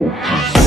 Wow.